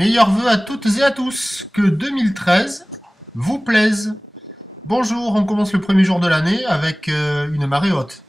meilleurs voeux à toutes et à tous. Que 2013 vous plaise. Bonjour, on commence le premier jour de l'année avec euh, une marée haute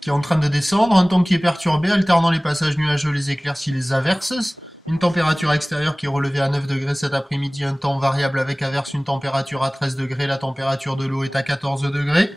qui est en train de descendre, un temps qui est perturbé, alternant les passages nuageux, les éclaircies, les averses, une température extérieure qui est relevée à 9 degrés cet après-midi, un temps variable avec averse, une température à 13 degrés, la température de l'eau est à 14 degrés.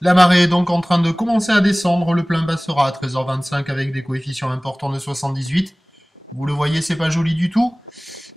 La marée est donc en train de commencer à descendre, le plein bas sera à 13h25 avec des coefficients importants de 78. Vous le voyez, c'est pas joli du tout,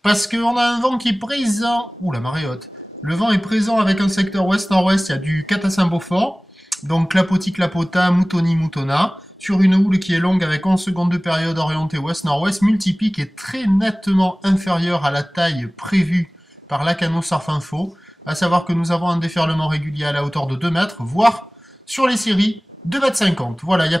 parce qu'on a un vent qui est présent... Ouh, la marée haute. Le vent est présent avec un secteur ouest-nord-ouest, il y a du Catassin Beaufort, donc Clapoti Clapota, Moutoni Moutona, sur une houle qui est longue avec 11 secondes de période orientée ouest-nord-ouest, multipique est très nettement inférieure à la taille prévue par Lacano Surf Info, à savoir que nous avons un déferlement régulier à la hauteur de 2 mètres, voire sur les séries 2 mètres 50. Voilà, il n'y a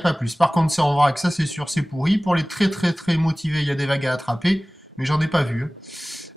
pas plus. Par contre, c'est en vrac, ça c'est sûr, c'est pourri. Pour les très très très motivés, il y a des vagues à attraper, mais j'en ai pas vu. Hein.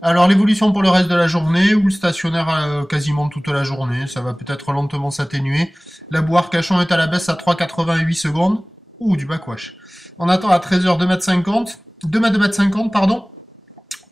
Alors l'évolution pour le reste de la journée, ou le stationnaire euh, quasiment toute la journée, ça va peut-être lentement s'atténuer. La boire cachon est à la baisse à 3,88 secondes. Ouh, du backwash. On attend à 13h 2m50, 2 m 2m50, pardon.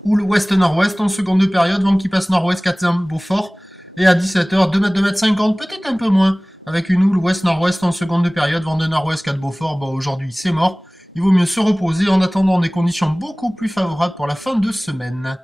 Ou le ouest-nord-ouest en seconde de période, vent qui passe nord-ouest 4 Beaufort. Et à 17h, 2 m 2m50, peut-être un peu moins, avec une houle ouest-nord-ouest en seconde de période, vent de nord-ouest 4 Beaufort. Bon, aujourd'hui, c'est mort. Il vaut mieux se reposer en attendant des conditions beaucoup plus favorables pour la fin de semaine.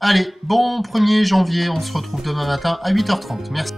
Allez, bon 1er janvier, on se retrouve demain matin à 8h30. Merci.